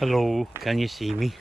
Hello, can you see me?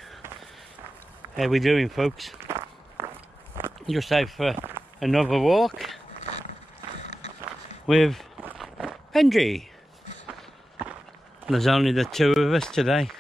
How we doing folks? Just out for another walk with Benji. There's only the two of us today.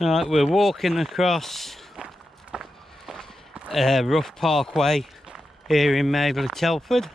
Alright, we're walking across a Rough Parkway here in Madeley Telford.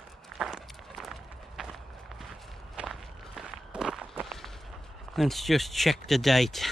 Let's just check the date.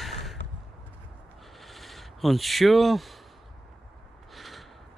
Unsure.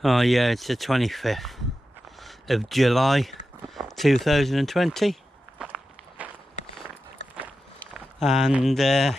Oh yeah, it's the 25th of July 2020. And uh,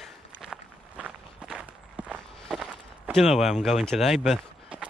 don't know where I'm going today, but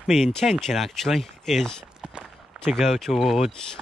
my intention actually is to go towards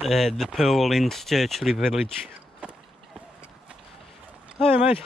uh, the pool in Stirchley Village. Hi mate.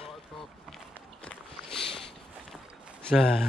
So,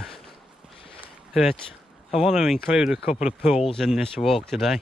I want to include a couple of pools in this walk today.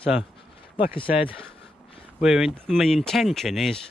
So, like I said, we're in, my intention is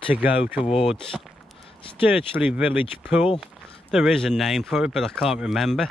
to go towards Stirchley Village Pool. There is a name for it, but I can't remember.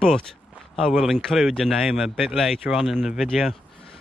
But I will include the name a bit later on in the video.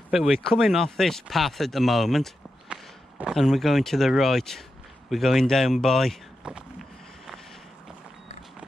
But we're coming off this path at the moment, and we're going to the right we're going down by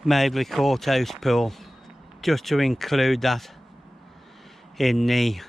Madeley Courthouse Pool just to include that in the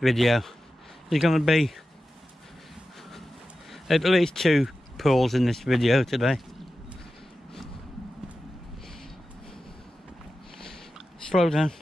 video. There's going to be at least two pools in this video today. Slow down.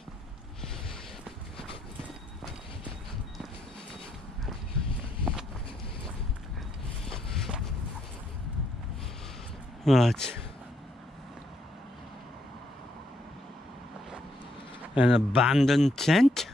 Right. An abandoned tent.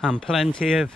And plenty of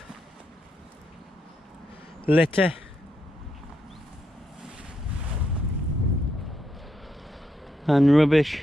litter. And rubbish.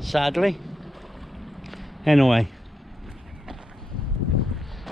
Sadly. Anyway.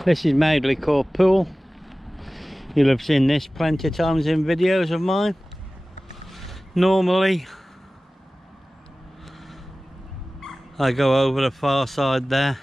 This is Madeley Court Pool. You'll have seen this plenty of times in videos of mine. Normally, I go over the far side there.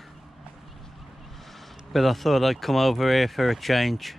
But I thought I'd come over here for a change.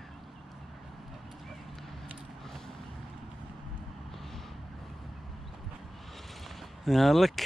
Now look,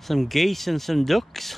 some geese and some ducks.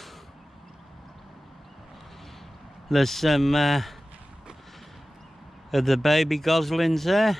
There's some uh, of the baby goslings there.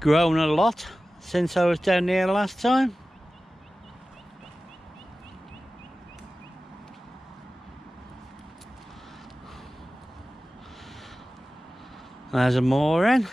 Grown a lot since I was down here last time. There's a mooring.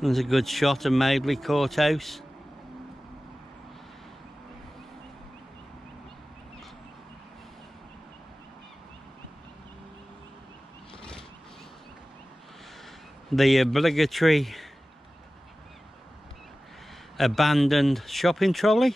There's a good shot of Madeley Courthouse. The obligatory abandoned shopping trolley.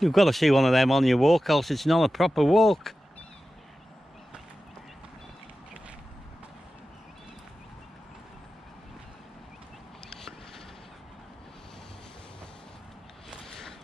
You've got to see one of them on your walk, else it's not a proper walk.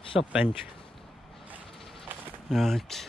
Stop bench. Right.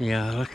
Yeah, look.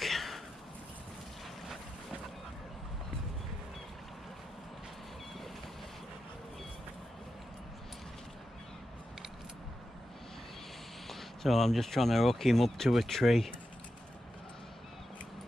So I'm just trying to hook him up to a tree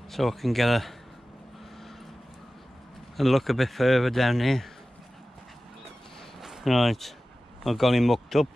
so I can get a look a bit further down here. Right, I've got him hooked up.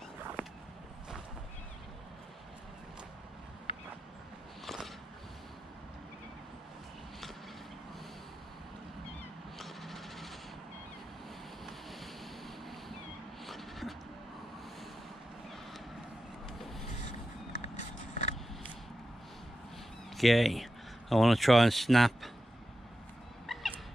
Okay, I want to try and snap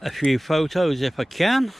a few photos if I can.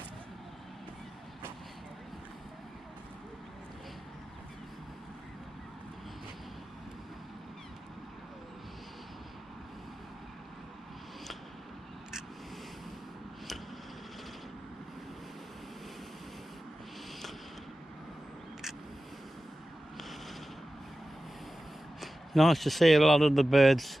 Nice to see a lot of the birds.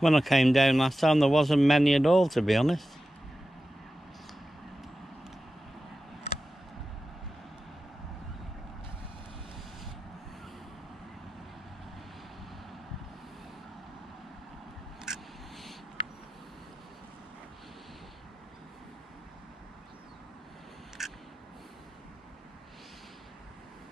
When I came down last time there wasn't many at all to be honest.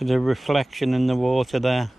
The reflection in the water there.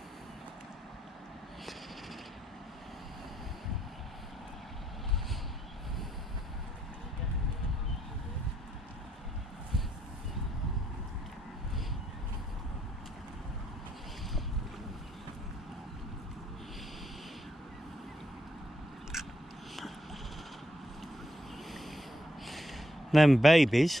Them babies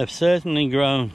have certainly grown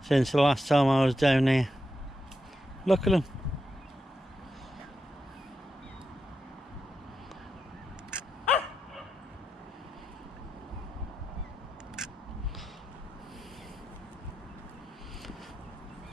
since the last time I was down here. Look at them.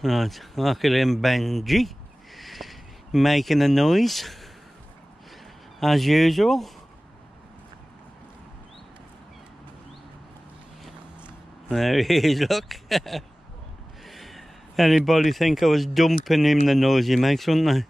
Right, look at him Benji making a noise as usual. There he is, look. Anybody think I was dumping him the noise he makes, wouldn't they?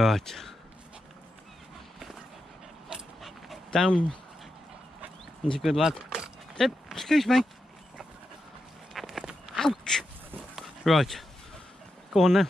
Right. Down. He's a good lad. Eh, excuse me. Right, go on now.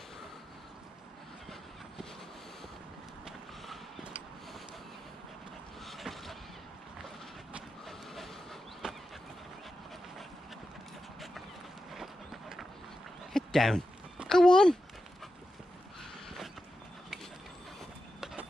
Head down. Go on.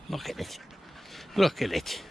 Look at it. Look at it.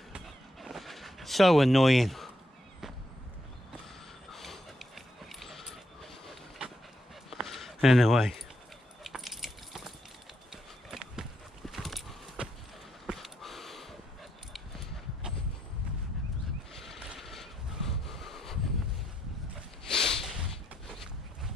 So annoying. Anyway.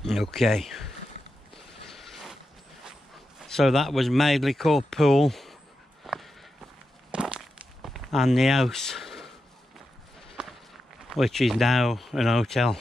Okay. So that was Madeley Court Pool and the house which is now an hotel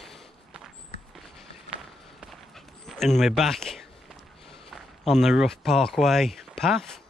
and we're back on the Rough Parkway path.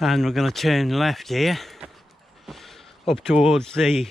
And we're going to turn left here up towards the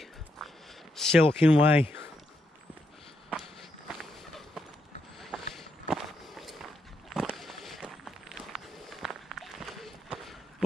Silkin Way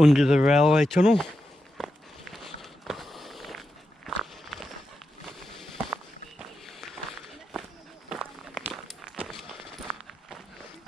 under the railway tunnel.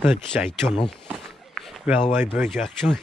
I'd say tunnel, railway bridge actually.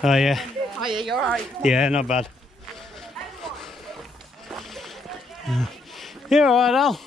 Oh yeah. Oh yeah, you're right. Yeah, not bad. You alright, Al?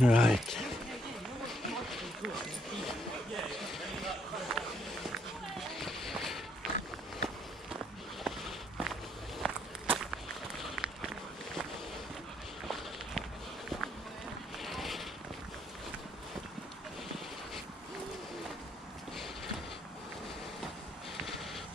Right.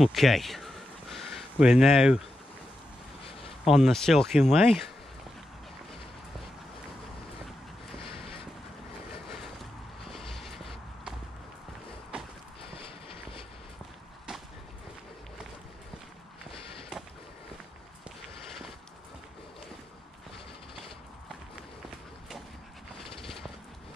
Okay, we're now on the Silkin Way.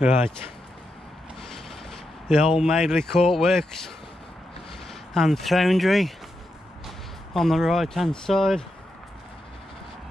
Right. The old Madeley Court Works and Foundry on the right hand side.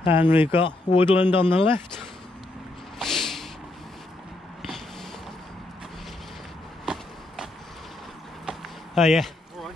And we've got woodland on the left. Oh yeah. Alright.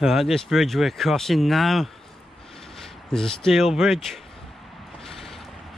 Right, this bridge we're crossing now is a steel bridge.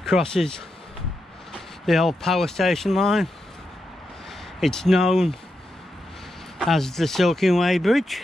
Crosses the old power station line. It's known as the Silkin Way Bridge.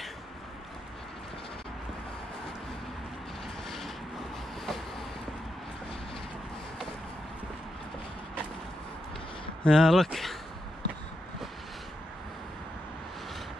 Now look,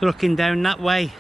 looking down that way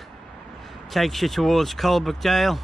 takes you towards Coalbrookdale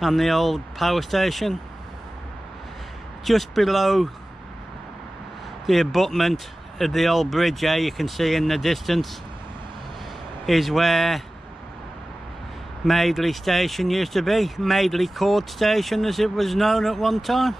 and the old power station. Just below the abutment the old bridge there you can see in the distance is where Madeley Station used to be. Madeley Court Station as it was known at one time.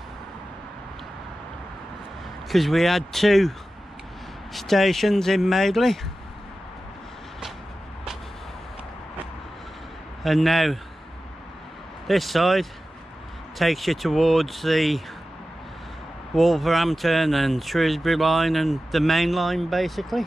Because we had two stations in Madeley. And now this side takes you towards the Wolverhampton and Shrewsbury line and the main line basically.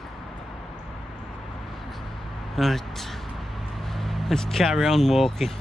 Right, let's carry on walking.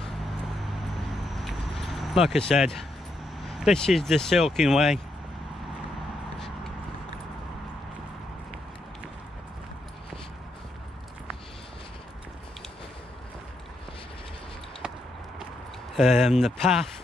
Like I said, this is the Silkin Way. Um, the path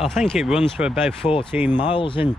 I think it runs for about 14 miles in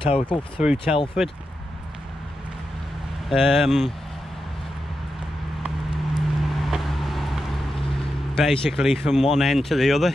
total through Telford. Um, basically from one end to the other.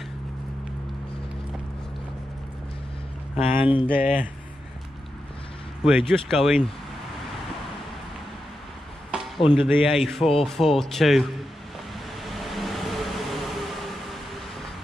And uh, we're just going under the A442,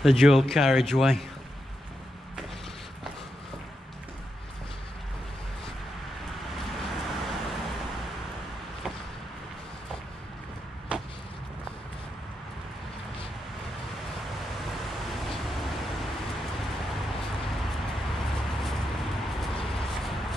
the dual carriageway.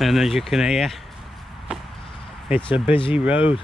And as you can hear. It's a busy road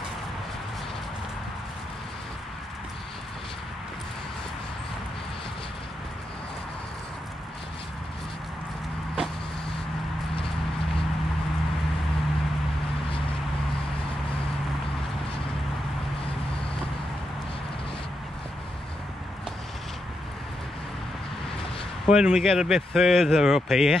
when we get a bit further up here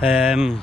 um,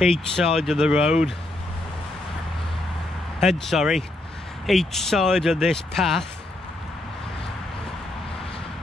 each side of the road head sorry each side of this path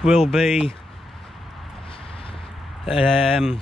will be um,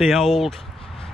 the old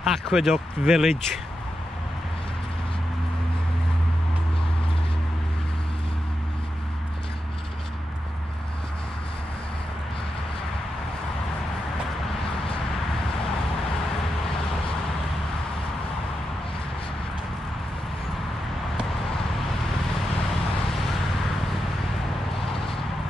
aqueduct village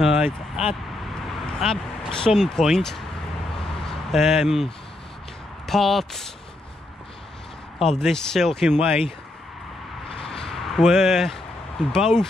At, at some point, um, parts of this Silkin Way were both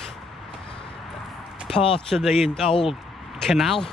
parts of the old canal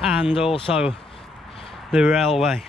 and also the railway.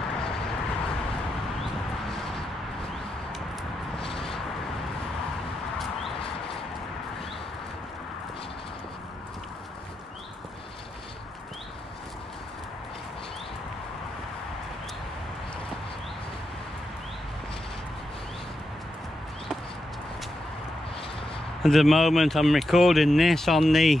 The moment I'm recording this on the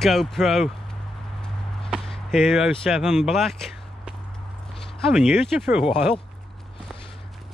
GoPro Hero 7 Black. I haven't used it for a while.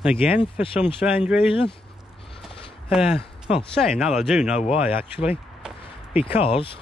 Again, for some strange reason. Uh, well, saying that, I do know why actually. Because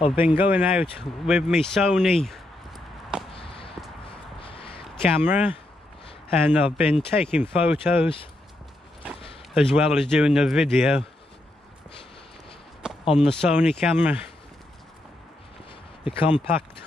I've been going out with my Sony camera and I've been taking photos as well as doing the video on the Sony camera the compact.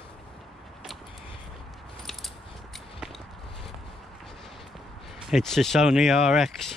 It's the Sony RX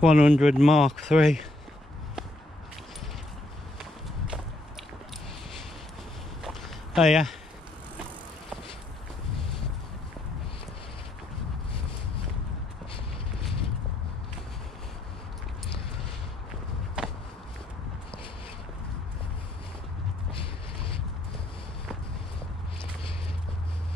100 Mark III oh yeah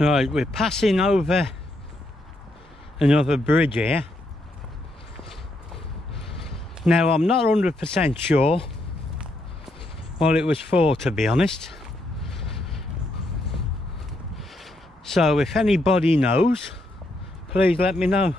Right, we're passing over another bridge here. Now, I'm not 100% sure what it was for, to be honest. So, if anybody knows, please let me know.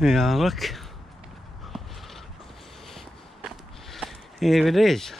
Yeah, look. Here it is.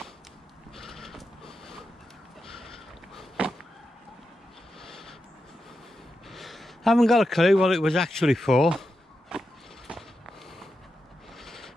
I haven't got a clue what it was actually for.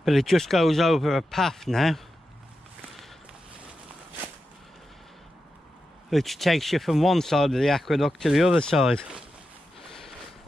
But it just goes over a path now. Which takes you from one side of the aqueduct to the other side.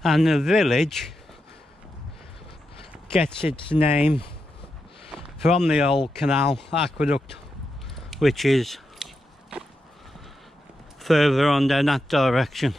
And the village gets its name from the old canal aqueduct which is further on down that direction.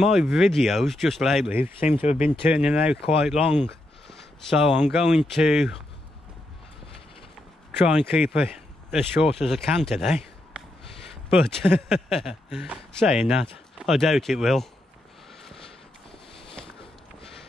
My videos just lately seem to have been turning out quite long. So I'm going to try and keep it as short as I can today. But saying that I doubt it will.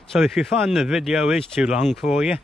So if you find the video is too long for you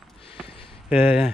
uh,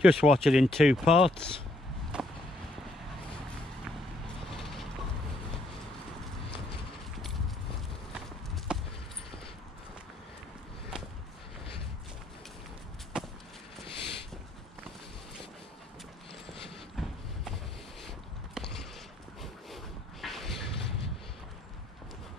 just watch it in two parts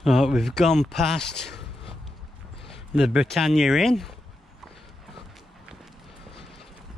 Right, we've gone past the Britannia Inn,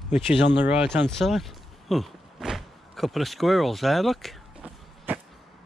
which is on the right hand side. Oh, a couple of squirrels there, look,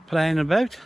playing about.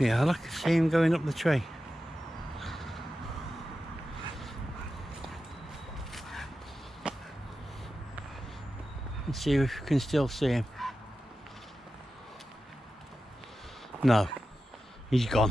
Yeah, look, see him going up the tree. Let's see if we can still see him. No, he's gone.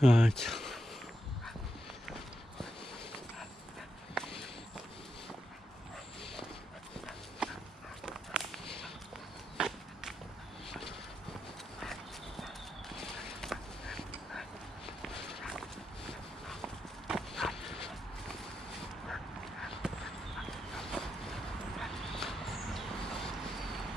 Right.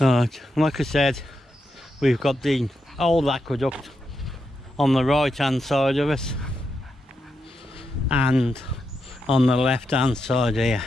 Right, like I said, we've got the old aqueduct on the right hand side of us and on the left hand side here.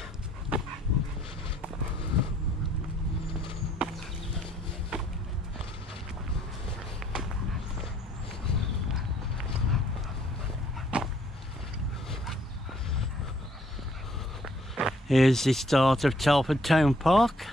Here's the start of Telford Town Park.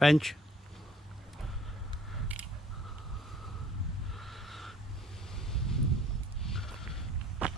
Bench.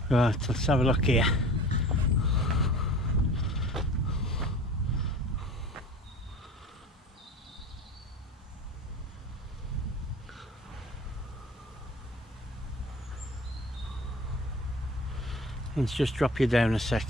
Right, let's have a look here. Let's just drop you down a sec.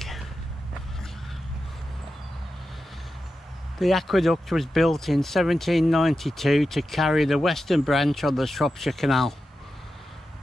The aqueduct was built in 1792 to carry the western branch of the Shropshire Canal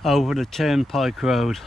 over the Turnpike Road.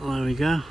There we go.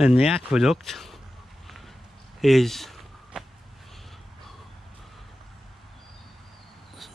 And the aqueduct is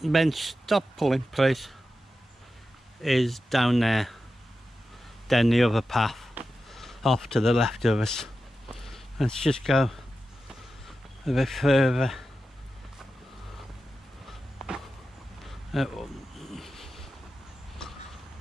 bench stop pulling please is down there down the other path off to the left of us. Let's just go a bit further. Uh, there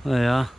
they are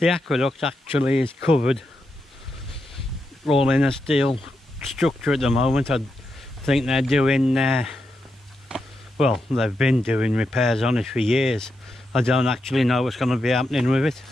The aqueduct actually is covered all in a steel structure at the moment. I think they're doing, uh, well, they've been doing repairs on it for years. I don't actually know what's going to be happening with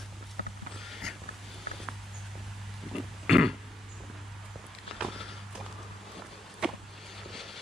it.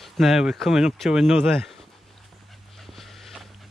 now we're coming up to another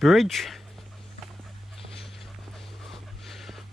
bridge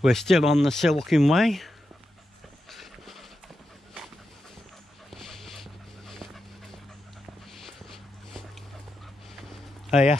We're still on the Silkin Way. Oh yeah.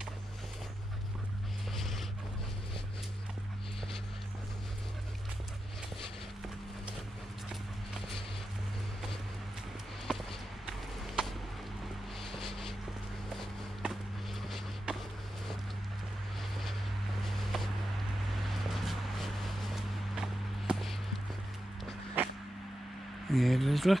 Oh, let's look.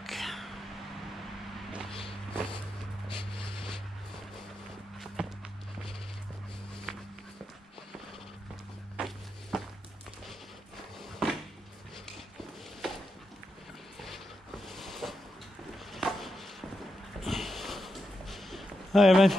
Hi, man.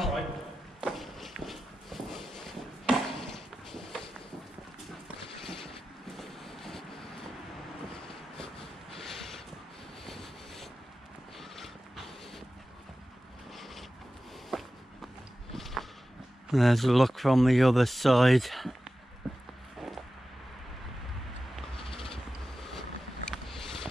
There's a look from the other side.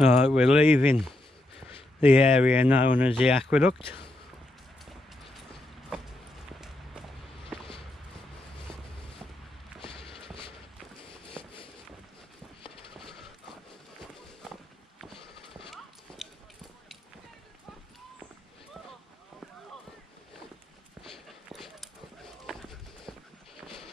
Alright, we're leaving the area known as the aqueduct.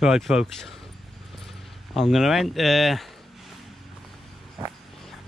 Right folks, I'm going to enter,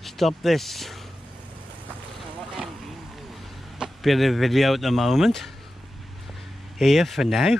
stop this bit of video at the moment here for now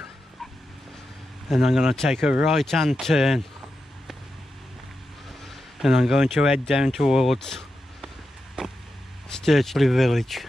and I'm going to take a right hand turn and I'm going to head down towards Stirchley village.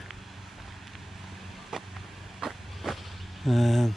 Um,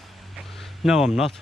no I'm not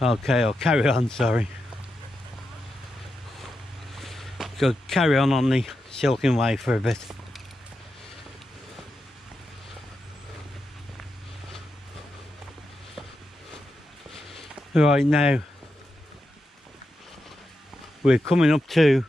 okay I'll carry on sorry. Go carry on on the Silkin Way for a bit. Right now we're coming up to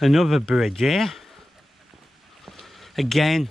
another bridge here. Again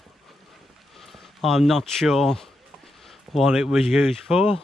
I'm not sure what it was used for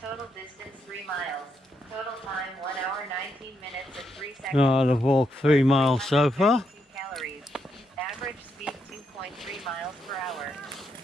Total distance 3 miles. Total time 1 hour 19 minutes and 3 seconds. Right, I've walked three miles so far. Calories. Average speed 2.3 miles per hour.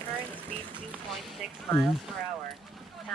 Current speed 2.6 miles mm-hmm. per hour.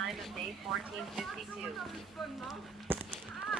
Time of day 1452.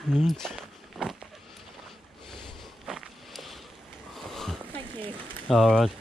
Right. Thank you. Alright.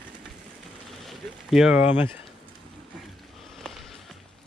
You're on it.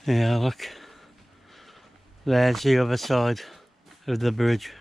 Yeah, look. There's the other side of the bridge.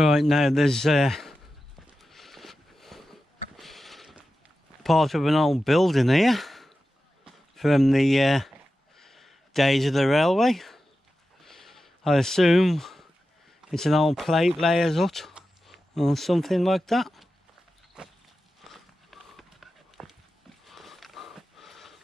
Right now there's uh, part of an old building here from the uh, days of the railway. I assume it's an old plate layers hut or something like that.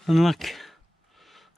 And look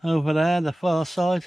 over there, the far side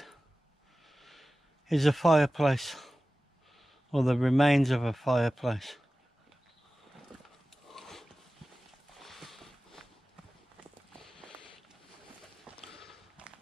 is a fireplace or the remains of a fireplace.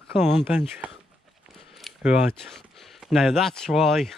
Come on, Benj. Right. Now that's why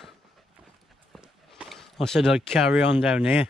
I said I'd carry on down here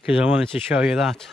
because I wanted to show you that.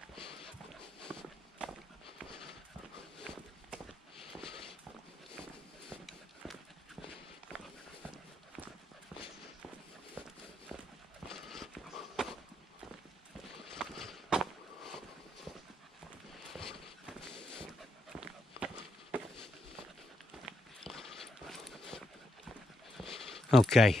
Okay.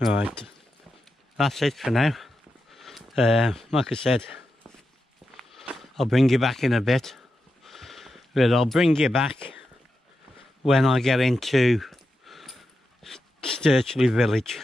Right. That's it for now. Uh, like I said, I'll bring you back in a bit. But I'll bring you back when I get into Stirchley village.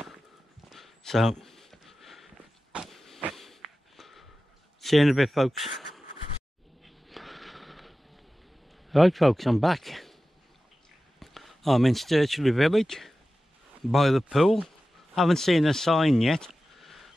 So, see you in a bit, folks. Right, folks, I'm back. I'm in Stirchley village by the pool. Haven't seen a sign yet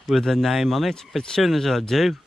with the name on it, but as soon as I do,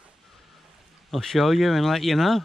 I'll show you and let you know.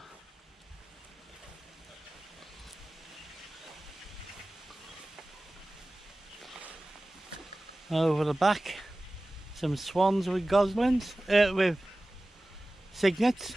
Over the back, some swans with goslings, uh, with cygnets.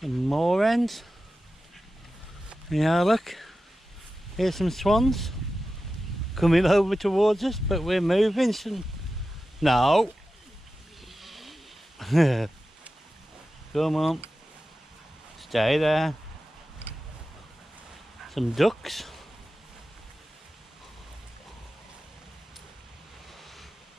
Some more ends. Yeah, look. Here's some swans coming over towards us, but we're moving. Some... No. Come on. Stay there. Some ducks.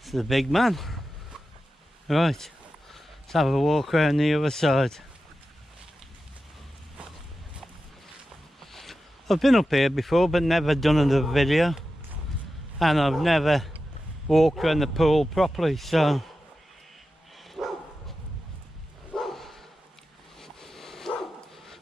It's the big man. Right. Let's have a walk around the other side. I've been up here before but never done another video. And I've never walked around the pool properly so.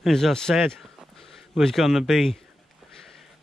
As I said was going to be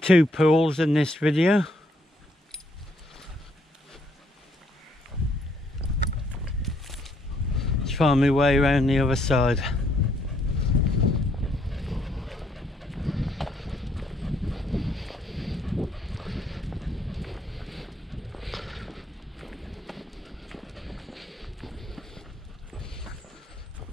two pools in this video. Let's find my way around the other side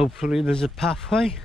Hopefully there's a pathway.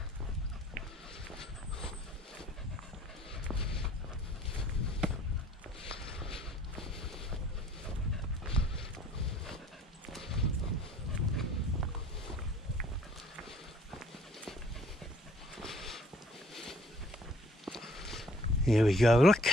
Here we go, look.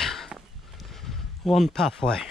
One pathway.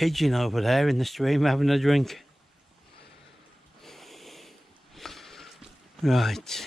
Pigeon over there in the stream having a drink. Right.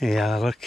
Yeah, look.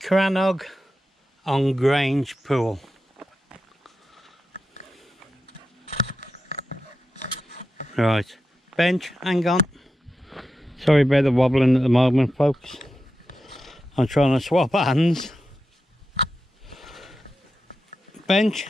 Crannog on Grange Pool. Right, bench, hang on. Sorry about the wobbling at the moment, folks. I'm trying to swap hands. Bench.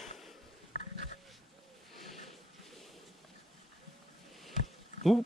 Ooh.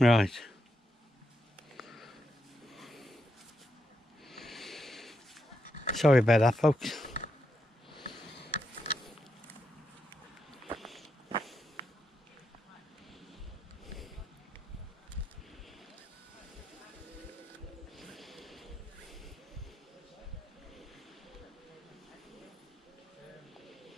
Right. Sorry about that, folks.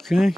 Okay.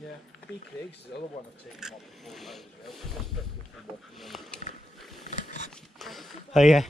Yeah, B Craig's the other one I've taken up before. Oh yeah.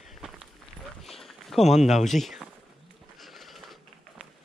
Come on, nosy.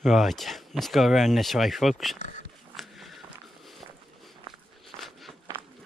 Right, let's go around this way, folks.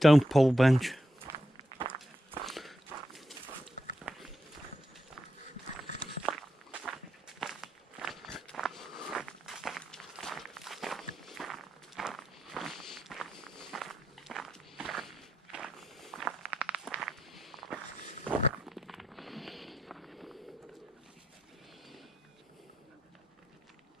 Don't pull bench.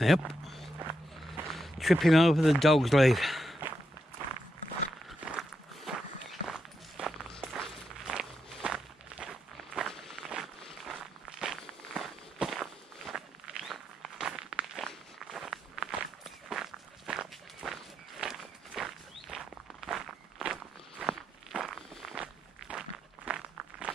Yep. Tripping over the dog's leg.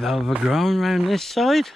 bit overgrown around this side.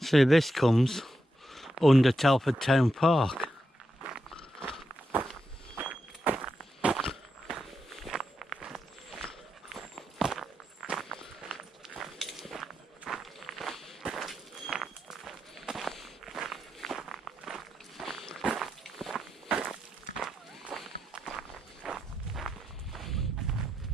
See, this comes under Telford Town Park.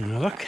A Look.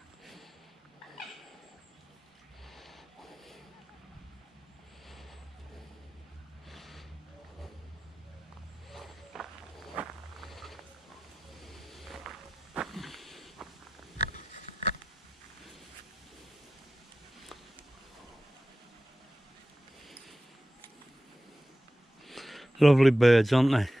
Lovely birds, aren't they?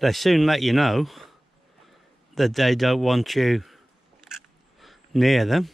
They soon let you know that they don't want you near them.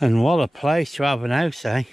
And what a place to have an house, eh?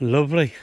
Lovely.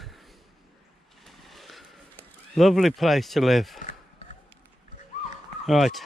Lovely place to live. Right.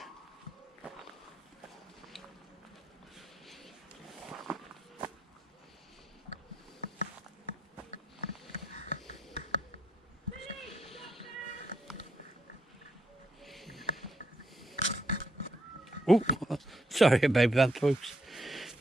Oh, sorry about that, folks.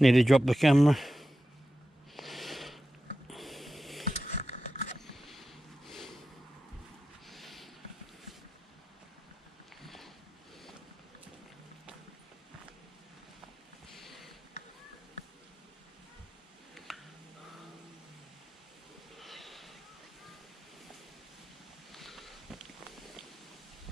Nearly dropped the camera.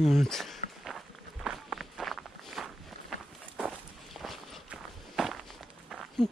Right. Yeah,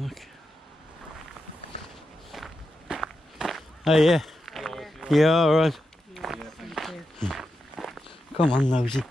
look. Oh yeah. Yeah, all right. Come on, nosy.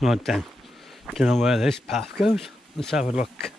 Right then, don't know where this path goes. Let's have a look.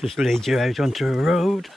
Just leads you out onto a road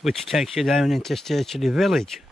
which takes you down into Stirchley village.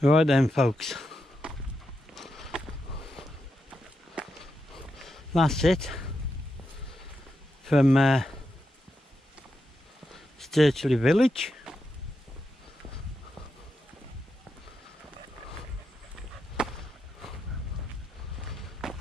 Right then folks. That's it from uh, Stirchley village.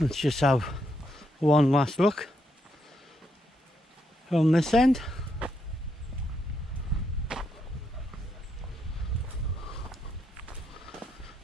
Let's just have one last look from this end.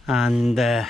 And uh,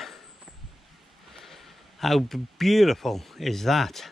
how beautiful is that?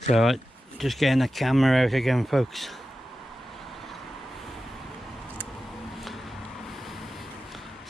So just getting the camera out again folks.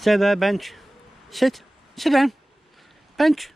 Stay there bench. Sit. Sit down. Bench.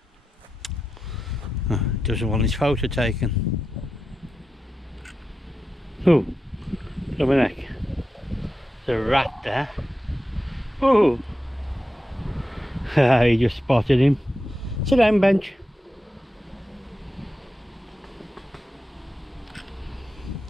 Doesn't want his photo taken. Oh, Dominic. There's a rat there. Oh, he just spotted him. Sit down bench.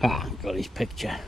Ah, got his picture.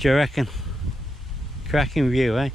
Do you reckon? Cracking view, eh?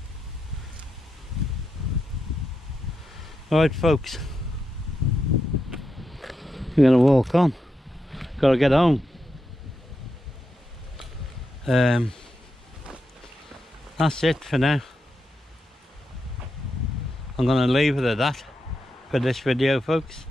Alright folks. We're gonna walk on. Gotta get home. Um that's it for now. I'm going to leave it at that for this video folks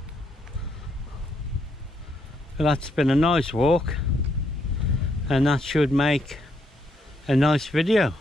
but that's been a nice walk and that should make a nice video.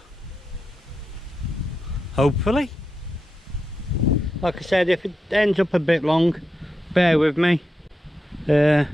Hopefully. Like I said if it ends up a bit long bear with me. Uh,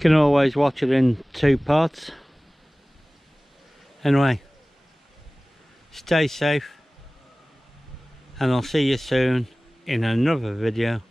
can always watch it in two parts. Anyway stay safe and I'll see you soon in another video.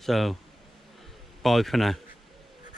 So bye for now.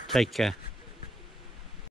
Take care